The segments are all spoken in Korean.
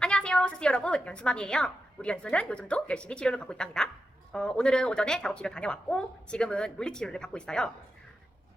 안녕하세요, 수스 여러분. 연수맘이에요. 우리 연수는 요즘도 열심히 치료를 받고 있답니다. 어, 오늘은 오전에 작업실을 다녀왔고 지금은 물리치료를 받고 있어요.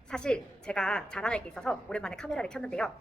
사실 제가 자랑할 게 있어서 오랜만에 카메라를 켰는데요.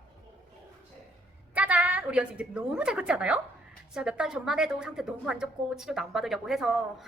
짜잔! 우리 연수 이제 너무 잘 걷지 않아요? 진짜 몇 달 전만 해도 상태 너무 안 좋고 치료도 안 받으려고 해서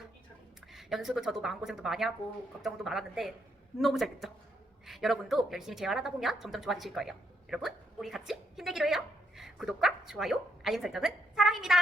연수도 저도 마음고생도 많이 하고 걱정도 많았는데 너무 잘 됐죠? 여러분도 열심히 재활하다 보면 점점 좋아지실 거예요. 여러분, 우리 같이 힘내기로 해요. 구독과 좋아요, 알림 설정은 사랑입니다.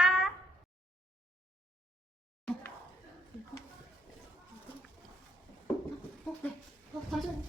어, 네. 어, 잠시만요.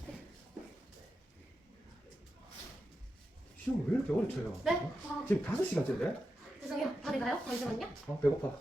왜 이렇게 오래 쳐요? 네? 어? 아, 지금 다섯 시간째인데? 죄송해요. 다 돼가요? 잠시만요. 어, 배고파.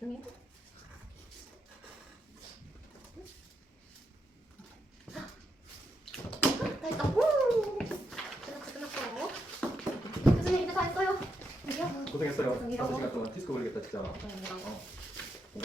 죄송해요. 다 했다. 우! 끝났어, 끝났어. 교수님, 이제 다 했어요. 여기요. 고생했어요. 다섯 시간 동안 디스크 걸리겠다 진짜. 감사합니다. 어.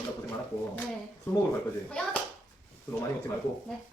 다 고생 많았고 네. 술 먹으러 갈 거지? 당연하죠. 술 너무 많이 먹지 말고. 네.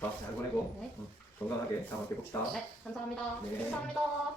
밥 잘 보내고 네. 응. 건강하게 다음 함께 봅시다. 네, 감사합니다. 네. 감사합니다.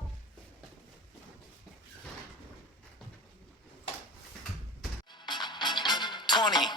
Twenty,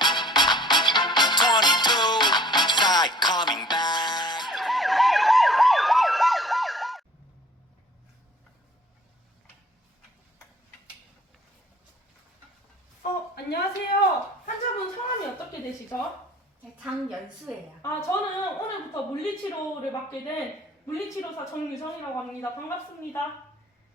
되시죠? 네, 장연수예요. 아, 저는 오늘부터 물리치료를 맡게 된 물리치료사 정유성이라고 합니다. 반갑습니다.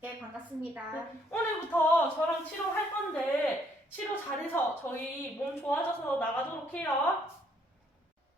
네, 반갑습니다. 네, 오늘부터 저랑 치료할 건데 치료 잘해서 저희 몸 좋아져서 나가도록 해요.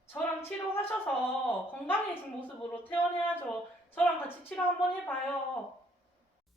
저랑 치료하셔서 건강해진 모습으로 퇴원해야죠. 저랑 같이 치료 한번 해봐요.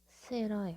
싫어요.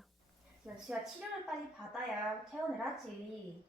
연수야, 치료를 빨리 받아야 퇴원을 하지.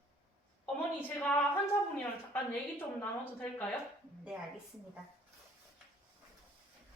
어머니, 제가 환자분이랑 잠깐 얘기 좀 나눠도 될까요? 네, 알겠습니다.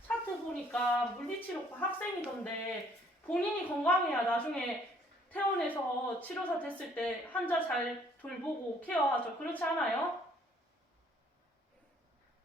차트 보니까 물리치료과 학생이던데 본인이 건강해야 나중에 퇴원해서 치료사 됐을 때 환자 잘 돌보고 케어하죠. 그렇지 않아요?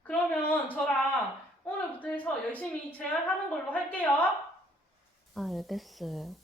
그러면 저랑 오늘부터 해서 열심히 재활하는 걸로 할게요. 알겠어요.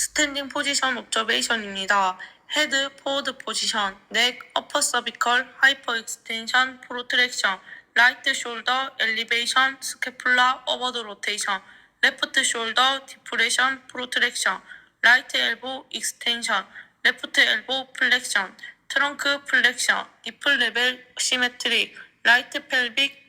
스탠딩 포지션 옵저베이션입니다. 헤드 포워드 포지션, 넥 어퍼 서비컬 하이퍼 익스텐션 프로트랙션, 라이트 숄더 엘리베이션 스케플라 어버드 로테이션, 레프트 숄더 디프레션 프로트랙션, 라이트 엘보 익스텐션, 레프트 엘보 플렉션, 트렁크 플렉션, 니플 레벨 시메트리, 라이트 펠빅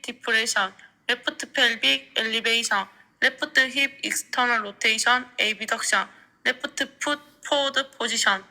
디프레션, 레프트 펠빅 엘리베이션, 레프트 힙 익스터널 로테이션 에이비덕션, 레프트 풋 포워드 포지션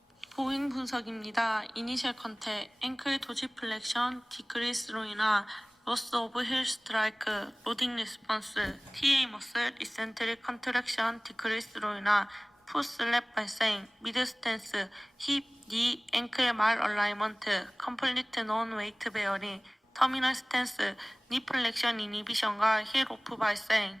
보행 분석입니다. 이니셜 컨택, 앵클 도지 플렉션, 디크리스로 인한 로스 오브 힐 스트라이크, 로딩 리스폰스, TA 머슬, 이센트릭 컨트랙션, 디크리스로 인한 풋슬랩 발생, 미드 스탠스, 힙, 니, 앵클 말 얼라이먼트, 컴플리트 논 웨이트 베어링, 터미널 스탠스, 니 플렉션 이니비션과 힐 오프 발생,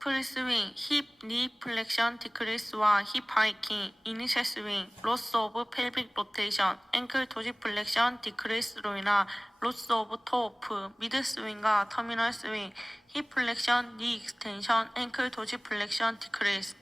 프리스윙, 힙, 니 플렉션, 디크리스와 힙 하이킹, 이니셜 스윙, 로스 오브 펠빅 로테이션, 앵클 도지 플렉션, 디크리스로 인한 로스 오브 토 오프, 미드 스윙과 터미널 스윙, 힙 플렉션, 니 익스텐션, 앵클 도지 플렉션, 디크리스.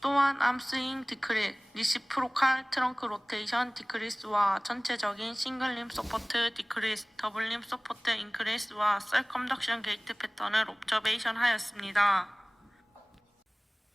또한 암스윙 디크리스, 리시프로칼 트렁크 로테이션 디크리스와 전체적인 싱글림 서포트 디크리스, 더블림 서포트 인크리스와 셀컴덕션 게이트 패턴을 옵저베이션 하였습니다.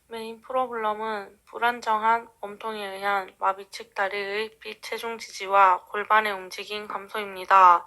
메인 프로블럼은 불안정한 몸통에 의한 마비측 다리의 비체중 지지와 골반의 움직임 감소입니다.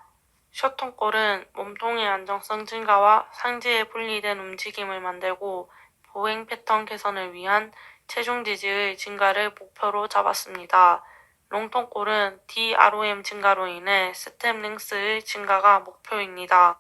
셔통골은 몸통의 안정성 증가와 상지의 분리된 움직임을 만들고 보행 패턴 개선을 위한 체중 지지의 증가를 목표로 잡았습니다. 롱통골은 DROM 증가로 인해 스텝 링스의 증가가 목표입니다.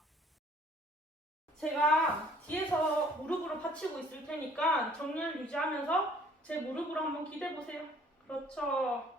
제가 뒤에서 무릎으로 받치고 있을 테니까 정렬 유지하면서 제 무릎으로 한번 기대 보세요. 그렇죠.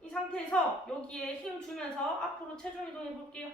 이 상태에서 여기에 힘 주면서 앞으로 체중 이동해 볼게요.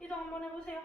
이동 한번 해보세요.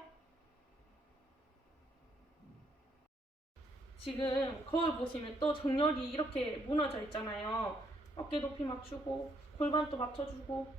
지금 거울 보시면 또 정렬이 이렇게 무너져 있잖아요. 어깨 높이 맞추고 골반도 맞춰주고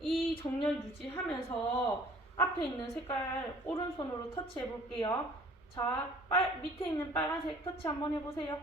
이 정렬 유지하면서 앞에 있는 색깔 오른손으로 터치해 볼게요. 자, 빨, 밑에 있는 빨간색 터치 한번 해보세요.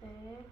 네.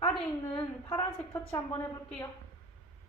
아래 있는 파란색 터치 한번 해볼게요.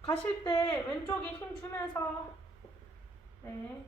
가실 때 왼쪽에 힘 주면서 네.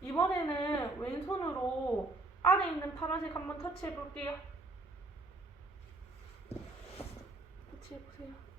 이번에는 왼손으로 아래 있는 파란색 한번 터치해 볼게요. 터치해 보세요.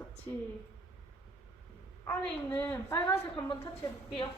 터치. 안에 있는 빨간색 한번 터치해 볼게요.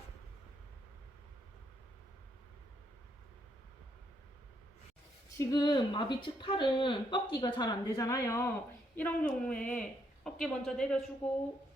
지금 마비 측 팔은 뻗기가 잘 안 되잖아요. 이런 경우에 어깨 먼저 내려주고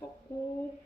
뻗고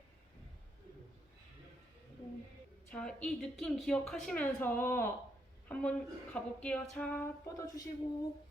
음, 자, 이 느낌 기억하시면서 한번 가볼게요. 자, 뻗어주시고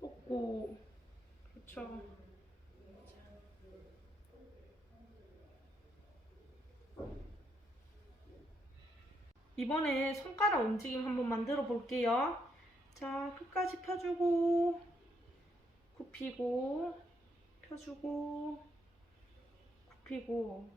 뻗고 그렇죠. 이번에 손가락 움직임 한번 만들어 볼게요. 자, 끝까지 펴주고, 굽히고, 펴주고, 굽히고,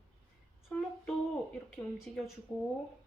손목도 이렇게 움직여주고,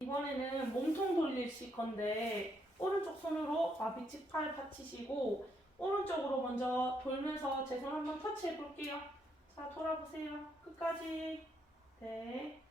이번에는 몸통 돌리실 건데, 오른쪽 손으로 마비치 팔 받치시고 오른쪽으로 먼저 돌면서 제 손 한번 터치해 볼게요. 자 돌아보세요. 끝까지. 네.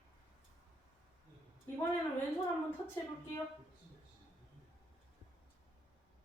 이번에는 왼손 한번 터치해 볼게요.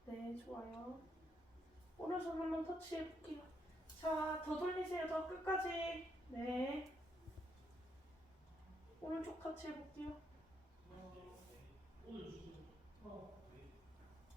네, 좋아요. 오른손 한번 터치해 볼게요. 자, 더 돌리세요. 더 끝까지. 네. 오른쪽 터치해 볼게요.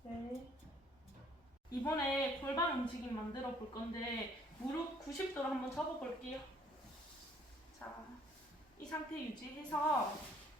네. 이번에 골반 움직임 만들어 볼 건데 무릎 90도로 한번 접어 볼게요. 자, 이 상태 유지해서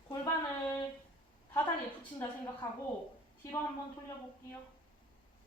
골반을 바닥에 붙인다 생각하고 뒤로 한번 돌려 볼게요.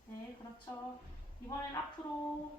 네, 그렇죠. 이번엔 앞으로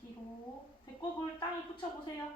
뒤로 배꼽을 땅에 붙여 보세요.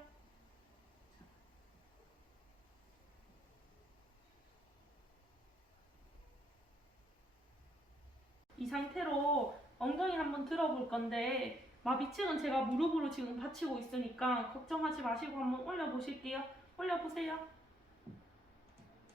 이 상태로 엉덩이 한번 들어볼 건데 마비층은 제가 무릎으로 지금 받치고 있으니까 걱정하지 마시고 한번 올려보실게요. 올려보세요.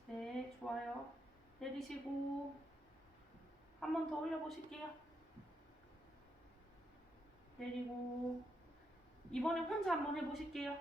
네, 좋아요. 내리시고 한번 더 올려보실게요. 내리고 이번에 혼자 한번 해보실게요.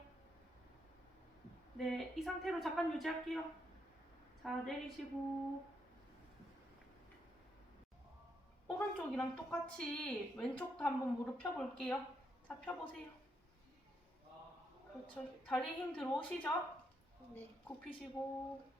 네, 이 상태로 잠깐 유지할게요. 자, 내리시고 오른쪽이랑 똑같이 왼쪽도 한번 무릎 펴볼게요. 자, 펴보세요. 그렇죠. 다리에 힘 들어오시죠? 네. 굽히시고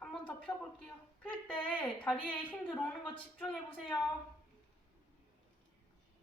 한 번 더 펴볼게요. 필 때 다리에 힘 들어오는 거 집중해보세요.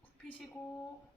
굽히시고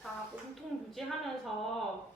자, 몸통 유지하면서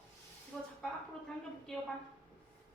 이거 잠깐 앞으로 당겨볼게요. 발.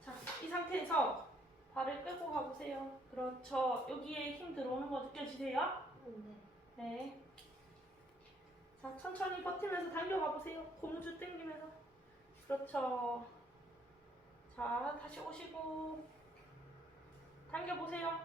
자, 이 상태에서 발을 끌고 가보세요. 그렇죠. 여기에 힘 들어오는 거 느껴지세요? 네. 네. 자, 천천히 버티면서 달려가 보세요. 고무줄 당기면서. 그렇죠. 자, 다시 오시고. 당겨보세요.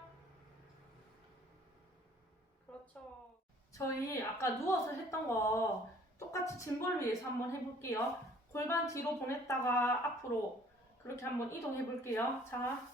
그렇죠. 저희 아까 누워서 했던 거 똑같이 짐볼 위에서 한번 해볼게요. 골반 뒤로 보냈다가 앞으로 그렇게 한번 이동해 볼게요. 자,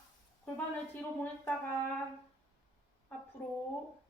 골반을 뒤로 보냈다가 앞으로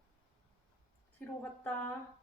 뒤로 갔다.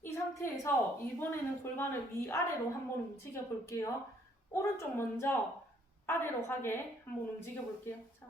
이 상태에서 이번에는 골반을 위아래로 한번 움직여 볼게요. 오른쪽 먼저 아래로 가게 한번 움직여 볼게요. 자,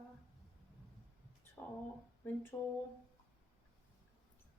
저 왼쪽.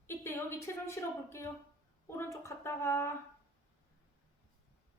이때 여기 체중 실어 볼게요. 오른쪽 갔다가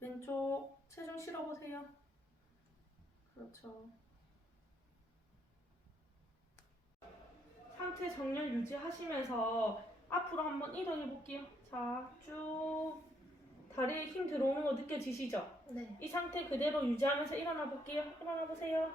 왼쪽 체중 실어 보세요. 그렇죠. 상태 정렬 유지하시면서 앞으로 한번 이동해 볼게요. 자, 쭉 다리에 힘 들어오는 거 느껴지시죠? 네. 이 상태 그대로 유지하면서 일어나 볼게요. 일어나 보세요.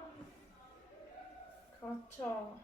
그렇죠.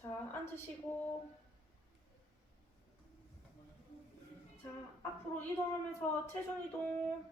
자, 앉으시고 자, 앞으로 이동하면서 체중 이동.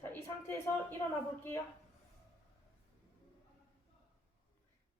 자, 이 상태에서 일어나 볼게요.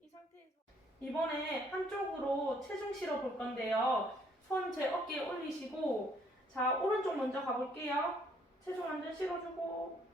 이 상태에서 이번에 한쪽으로 체중 실어 볼 건데요. 손 제 어깨에 올리시고 자, 오른쪽 먼저 가 볼게요. 체중 완전 실어주고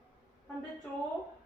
반대쪽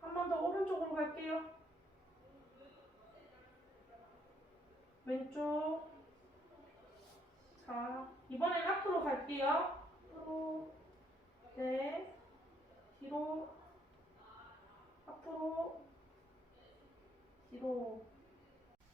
한 번 더 오른쪽으로 갈게요. 왼쪽 자, 이번엔 앞으로 갈게요. 앞으로, 네, 뒤로, 앞으로, 뒤로.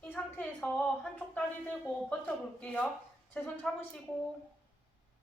이 상태에서 한쪽 다리 들고 버텨볼게요. 제 손 잡으시고,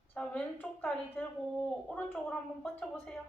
자, 왼쪽 다리 들고 오른쪽으로 한번 버텨보세요.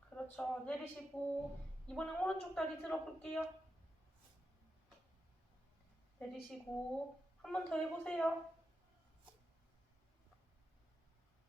그렇죠. 내리시고, 이번엔 오른쪽 다리 들어볼게요. 내리시고, 한 번 더 해보세요.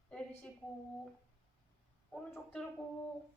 내리시고, 오른쪽 들고,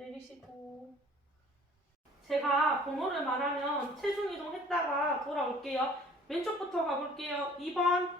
내리시고. 제가 번호를 말하면 체중 이동했다가 돌아올게요. 왼쪽부터 가볼게요. 2번.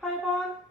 8번.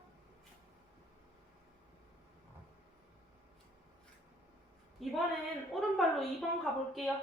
이번엔 오른발로 2번 가볼게요.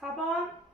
4번.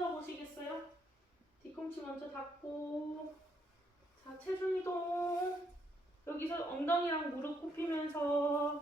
다리 한번 틀어보시겠어요? 뒤꿈치 먼저 닫고. 자, 체중 이동. 여기서 엉덩이랑 무릎 굽히면서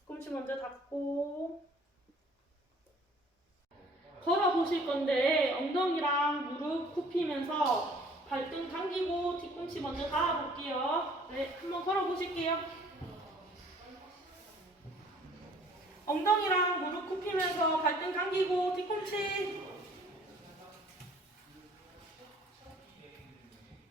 뒤꿈치 먼저 닫고. 걸어 보실 건데 엉덩이랑 무릎 굽히면서 발등 당기고 뒤꿈치 먼저 닿아 볼게요. 네, 한번 걸어 보실게요. 엉덩이랑 무릎 굽히면서 발등 당기고 뒤꿈치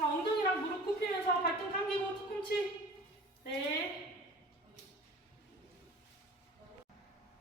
자, 엉덩이랑 무릎 굽히면서 발등 당기고 뒤꿈치 네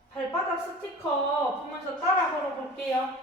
발바닥 스티커 보면서 따라 걸어볼게요.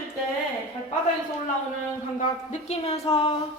걸으실 때 발바닥에서 올라오는 감각 느끼면서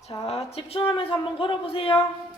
자 집중하면서 한번 걸어보세요.